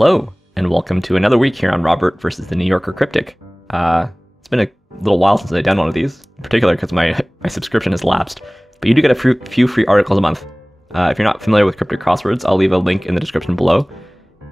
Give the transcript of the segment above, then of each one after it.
Hello, and welcome to another week here on Robert versus the New Yorker Cryptic. Uh, it's been a little while since I've done one of these, in particular because my, my subscription has lapsed. But you do get a few, free articles a month. Uh, if you're not familiar with cryptic crosswords, I'll leave a link in the description below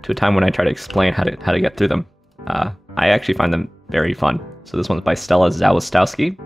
to a time when I try to explain how to how to get through them. Uh, I actually find them very fun. So this one's by Stella Zawistowski,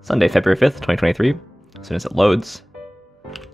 Sunday, February 5th, 2023. As soon as it loads,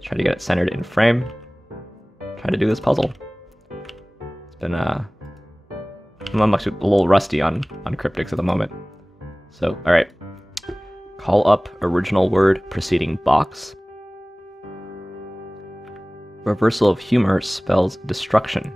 try to get it centered in frame. Try to do this puzzle. Been uh, I'm actually a little rusty on on cryptics at the moment. So all right, call up original word preceding box. Reversal of humor spells destruction.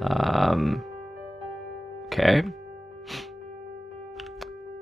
Um. Okay.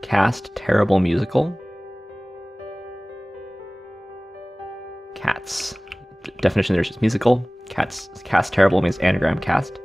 Cast terrible musical. Cats. D- definition there's just musical. Cats cast terrible means anagram cast.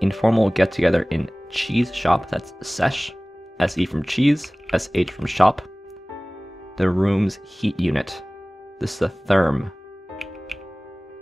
Informal get together in cheese shop. That's sesh. S E from cheese. S H from shop. The room's heat unit. This is the therm.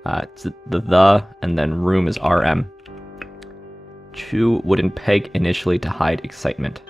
Uh, the the and then room is RM. Chew wooden peg initially to hide excitement.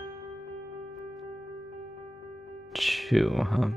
Chew, huh?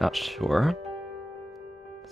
Not sure.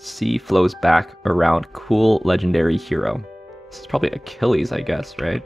Sea flows back around cool legendary hero. This is probably Achilles, I guess, right?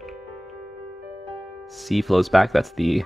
Sea flows back, that's the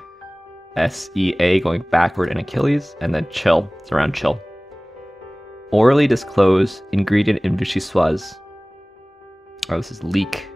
S E A going backward in Achilles, and then chill. It's around chill. Orally disclose ingredient in vichyssoise. Oh, this is leek.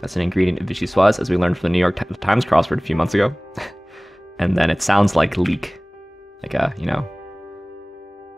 That's an ingredient in vichyssoise, as we learned from the New York Times crossword a few months ago. and then it sounds like leak, like a you know,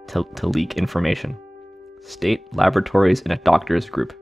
to to leak information. State laboratories in a doctor's group.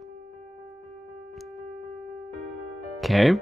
Okay.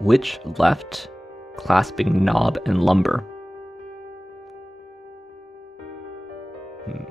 Which left clasping knob and lumber? Hmm.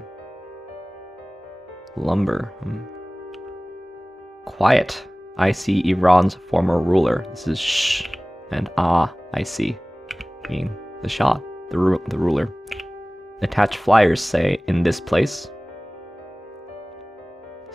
Lumber. Hmm. Quiet. I see Iran's former ruler. This is shh and ah, I see. Meaning the Shah, the, ru- the ruler. Attached flyers say in this place.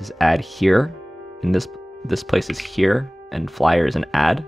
Is add here. and this this place is here, and flyer is an ad.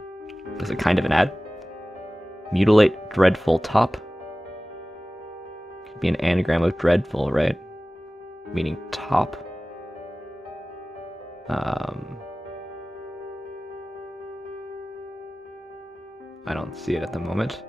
Is it kind of an ad? Mutilate dreadful top. Could be an anagram of dreadful, right? Meaning top. Um, I don't see it at the moment.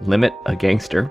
Limit a gangster.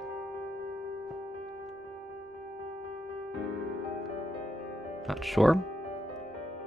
Not sure.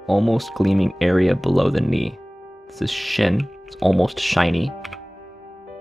Almost gleaming area below the knee. This is shin. It's almost shiny.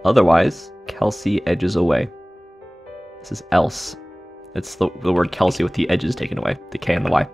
Otherwise, Kelsey edges away. This is else. It's the, the word Kelsey with the edges taken away, the K and the Y.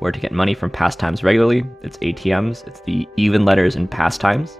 Where to get money from pastimes regularly, it's ATMs. It's the even letters in pastimes.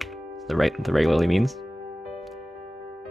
It's the right the regularly means.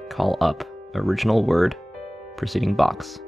Call up original word preceding box.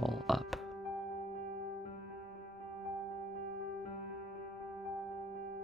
Call up.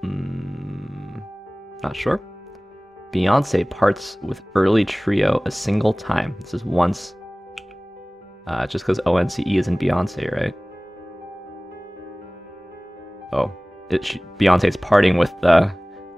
Hmm, not sure. Beyonce parts with early trio a single time. This is once. Uh, just because ONCE is in Beyonce, right? Oh, it sh- Beyonce's parting with the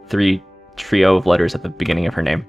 three trio of letters at the beginning of her name.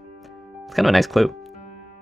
It's kind of a nice clue.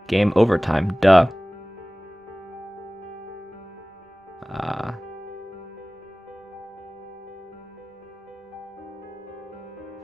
Game overtime, duh.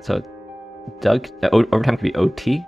So Doug uh, overtime could be OT,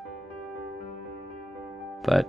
but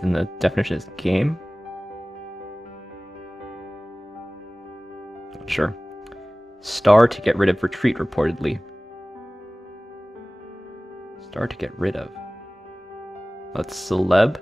then the definition is game. Sure. Star to get rid of retreat reportedly. Star to get rid of. Let's celeb.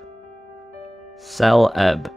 Sell ebb.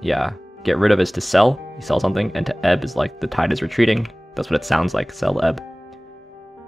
Yeah, get rid of is to sell. You sell something, and to ebb is like the tide is retreating. That's what it sounds like, sell ebb.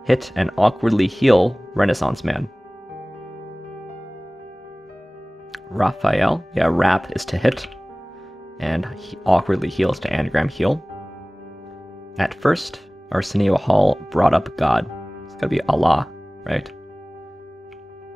Hit and awkwardly heal Renaissance man. Raphael, yeah, rap is to hit, and he awkwardly heals to anagram heal. At first, Arsenio Hall brought up God. It's gotta be Allah, right?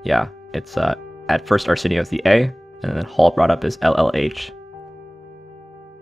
Yeah, it's uh, at first Arsenio is the A, and then Hall brought up is LLH.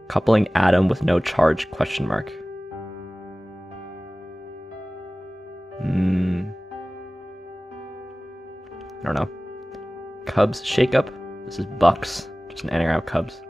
Coupling Adam with no charge question mark. Hmm. I don't know. Cubs shakeup. This is Bucs, just an anagram of Cubs.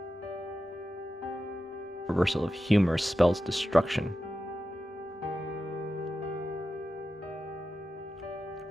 Reversal of humor spells destruction.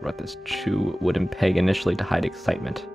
Wrote this chew wooden peg initially to hide excitement.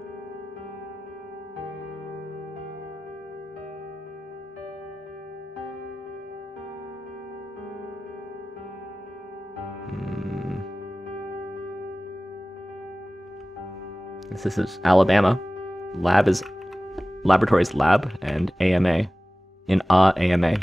This is Alabama. Lab is laboratories lab and AMA in A AMA.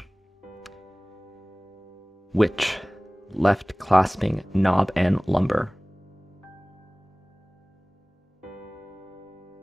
Which left clasping knob and lumber.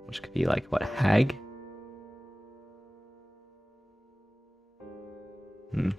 Which could be like what hag? Hmm.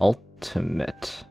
Ultimate.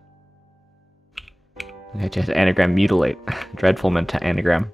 I just anagram mutilate. Dreadful meant to anagram.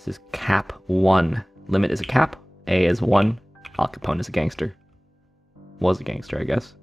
This is cap one. Limit is a cap. A is one. Al Capone is a gangster. Was a gangster, I guess.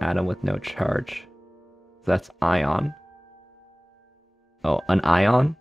Atom with no charge. That's ion. Oh, an ion?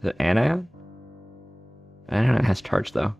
Is it anion? Anion has charge though.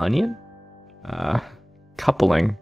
Onion? Uh, coupling.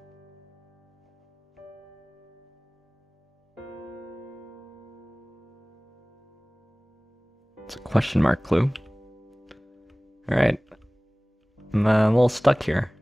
It's a question mark clue. Alright. I'm uh, a little stuck here.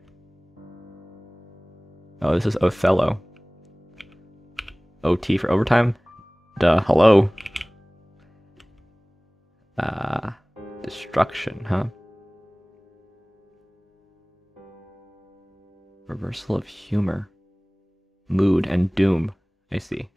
Oh, this is Othello. OT for overtime? Duh, hello. Uh, destruction, huh? Reversal of humor. Mood and doom. I see.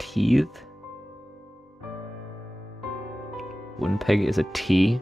Teeth? Wooden peg is a T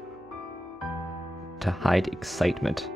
to hide excitement.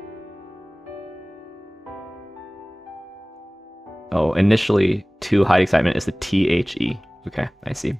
Oh, initially to hide excitement is the T H E. Okay, I see.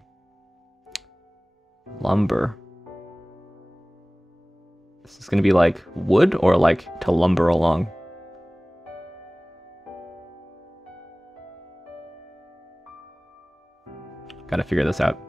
Lumber. This is gonna be like wood or like to lumber along. Gotta figure this out.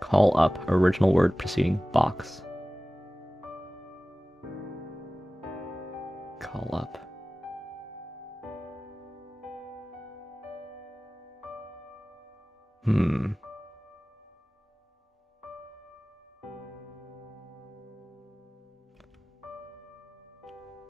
Call up original word preceding box.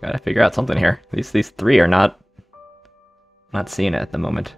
Gotta figure out something here. These these three are not not seeing it at the moment.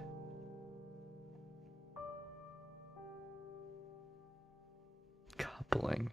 Coupling.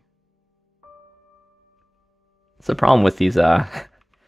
It's the problem with these uh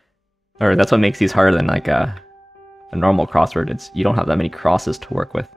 or that's what makes these harder than like a a normal crossword. It's you don't have that many crosses to work with.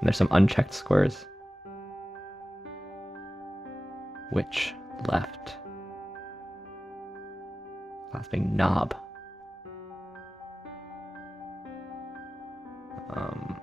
And there's some unchecked squares. Which left? Clasping knob. Um,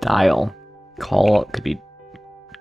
dial. Call could be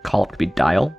call could be dial.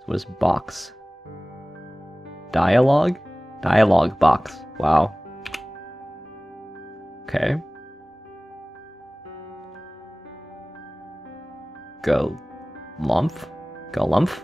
So what is box? Dialogue? Dialogue box. Wow. Okay. Go lump. Galumph.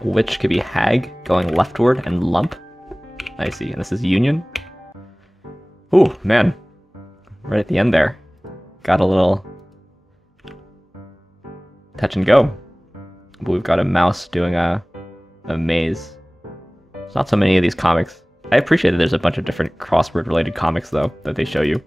Which could be hag, going leftward, and lump. I see. And this is union. Ooh, man. Right at the end there. Got a little touch and go. We've got a mouse doing a, a maze. Not so many of these comics. I appreciate that there's a bunch of different crossword related comics though that they show you.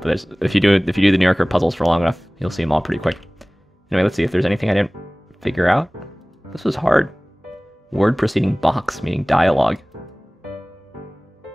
But if you do if you do the New Yorker puzzles for long enough, you'll see them all pretty quick. Anyway, let's see if there's anything I didn't figure out. This was hard. Word preceding box, meaning dialogue.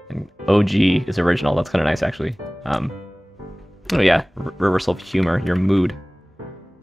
And OG is original. That's kind of nice, actually. Um, oh yeah, re reversal of humor, your mood.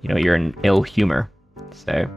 You know, you're in ill humor. So,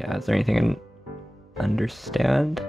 yeah, is there anything in understand?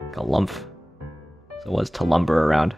Like a lump. So it was to lumber around.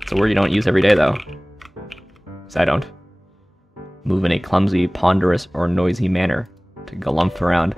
It's a word you don't use every day, though. Because I don't. Move in a clumsy, ponderous, or noisy manner. To galumph around.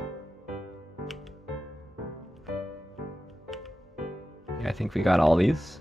Yeah, I think we got all these.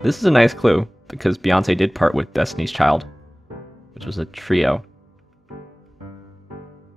This is a nice clue, because Beyonce did part with Destiny's Child, which was a trio.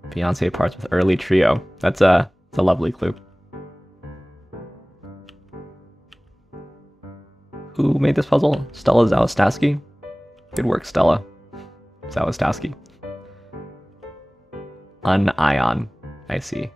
Beyonce parts with early trio. That's a, that's a lovely clue. Who made this puzzle? Stella Zawistowski? Good work, Stella. Zawistowski. Union. I see.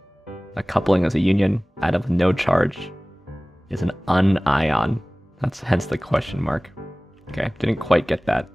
A coupling as a union out of no charge is an union. That's hence the question mark. Okay, didn't quite get that.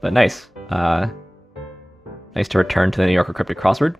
But nice. Uh, nice to return to the New Yorker Cryptic Crossword.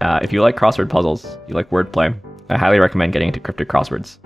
Uh, if you like crossword puzzles, you like wordplay, I highly recommend getting into cryptic crosswords.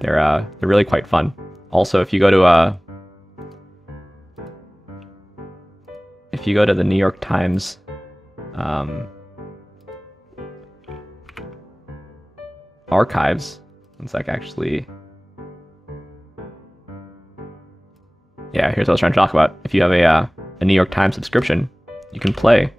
They're uh, they're really quite fun. Also, if you go to uh, if you go to the New York Times um, archives, it's like actually yeah, here's what I was trying to talk about. If you have a, uh, a New York Times subscription, you can play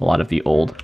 a lot of the old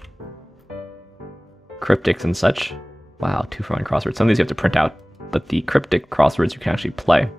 cryptics and such. Wow, two for one crosswords. Some of these you have to print out, but the cryptic crosswords you can actually play.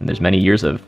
And there's many years of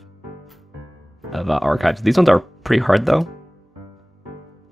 of uh, archives. These ones are pretty hard though.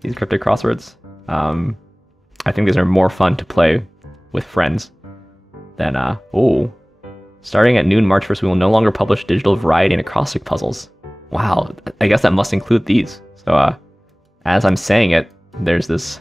These cryptic crosswords. Um, I think these are more fun to play with friends than uh oh. Starting at noon March 1st, we will no longer publish digital variety and acrostic puzzles. Wow, I guess that must include these. So uh, as I'm saying it, there's this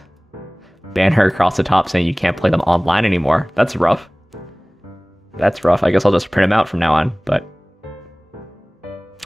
banner across the top saying you can't play them online anymore. That's rough. That's rough. I guess I'll just print them out from now on, but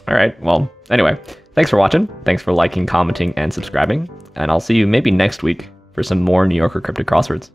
all right, well, anyway, thanks for watching. Thanks for liking, commenting, and subscribing. And I'll see you maybe next week for some more New Yorker Cryptic Crosswords.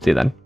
See you then.